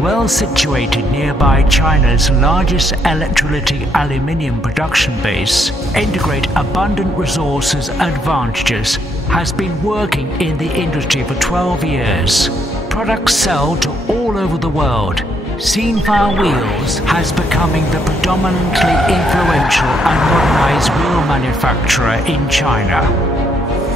well situated nearby China's largest electrolytic aluminium production base, integrate abundant resources advantages, has been working in the industry for 12 years. Products sell to all over the world. Xinfa Wheels has becoming the predominantly influential and modernized wheel manufacturer in China.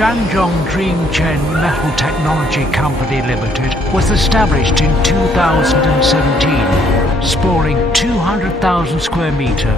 Shandong Dreamchen Metal Technology Company Limited was established in 2017, sprawling 200,000 square metre.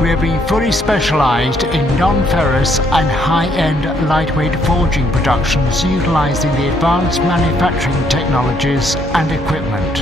We have been fully specialised in non-ferrous and high-end lightweight forging productions utilising the advanced manufacturing technologies and equipment.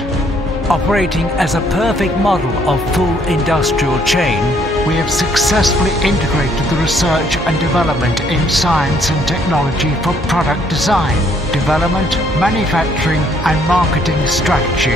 Operating as a perfect model of full industrial chain, we have successfully integrated the research and development in science and technology for product design, development, manufacturing and marketing strategy.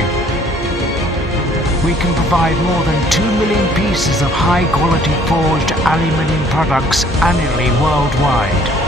We can provide more than 2 million pieces of high quality forged aluminium products annually worldwide.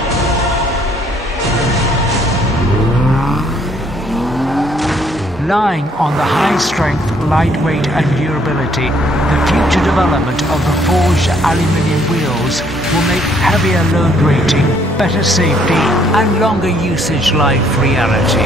Relying on the high strength, lightweight and durability, the future development of the forged aluminium wheels will make heavier load rating, better safety and longer usage life reality.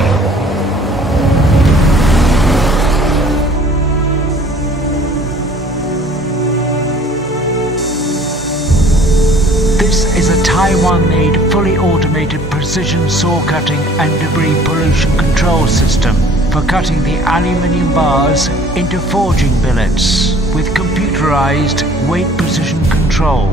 This is a Taiwan-made fully automated precision saw cutting and debris pollution control system for cutting the aluminium bars into forging billets with computerized weight precision control.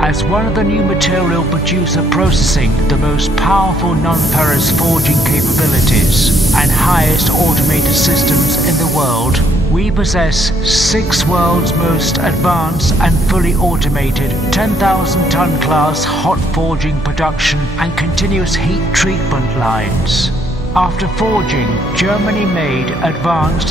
As one of the new material producer processing the most powerful non-ferrous forging capabilities and highest automated systems in the world, we possess six world's most advanced and fully automated 10,000 ton class hot forging production and continuous heat treatment lines. After forging, Germany made advanced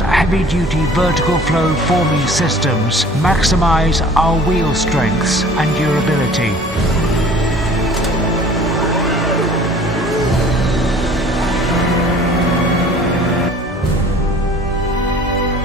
heavy-duty vertical flow forming systems maximize our wheel strengths and durability.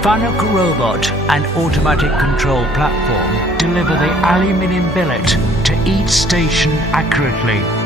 Fanuc Robot and automatic control platform deliver the aluminium billet to each station accurately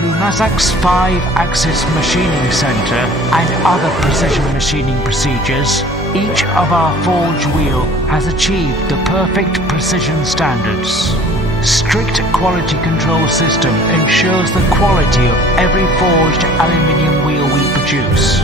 through Mazak's five-axis machining center and other precision machining procedures, each of our forge wheel has achieved the perfect precision standards. Strict quality control system ensures the quality of every forged aluminium wheel we produce.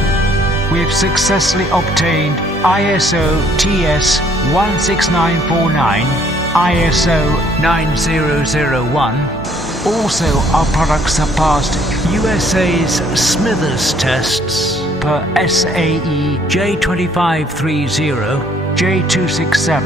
We have successfully obtained ISO TS 16949, ISO 9001, also, our products have passed USA's Smithers tests per SAE J2530, J267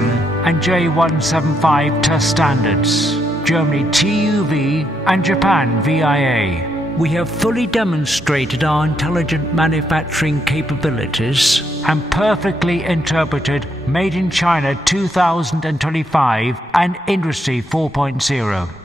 and J175 test standards, Germany TUV and Japan VIA. We have fully demonstrated our intelligent manufacturing capabilities and perfectly interpreted Made in China 2025 and Industry 4.0.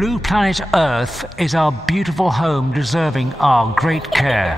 Blue planet Earth is our beautiful home deserving our great care.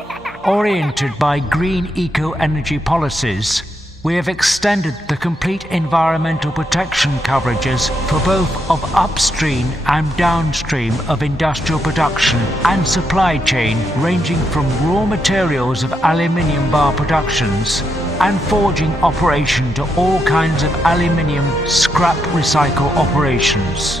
Oriented by green eco-energy policies, we have extended the complete environmental protection coverages for both of upstream and downstream of industrial production and supply chain ranging from raw materials of aluminium bar productions and forging operation to all kinds of aluminium scrap recycle operations.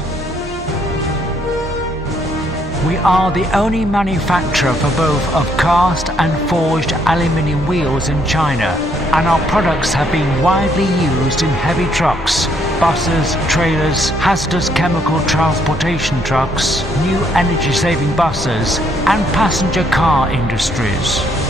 We are the only manufacturer for both of cast and forged aluminium wheels in China, and our products have been widely used in heavy trucks, buses, trailers, hazardous chemical transportation trucks, new energy-saving buses, and passenger car industries.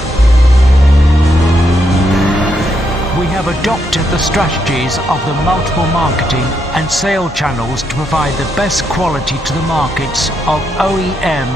Have adopted the strategies of the multiple marketing and sale channels to provide the best quality to the markets of OEM,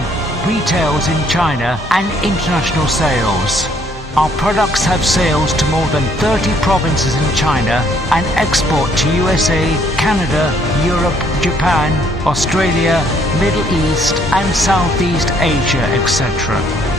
retails in China and international sales. Our products have sales to more than 30 provinces in China and export to USA, Canada, Europe, Japan, Australia, Middle East and Southeast Asia, etc.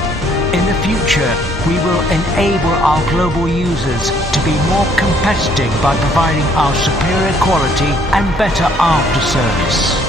In the future, we will enable our global users to be more competitive by providing our superior quality and better after service.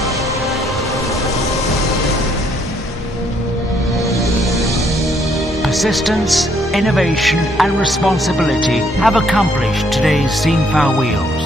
Persistence, innovation and responsibility have accomplished today's Xinfa wheels.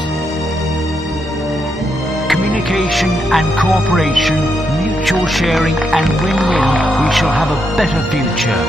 Communication and cooperation, mutual sharing and win-win, we shall have a better future.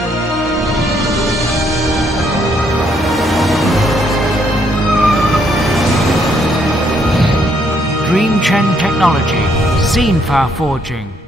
Dream Chen Technology, Xinfa Forging.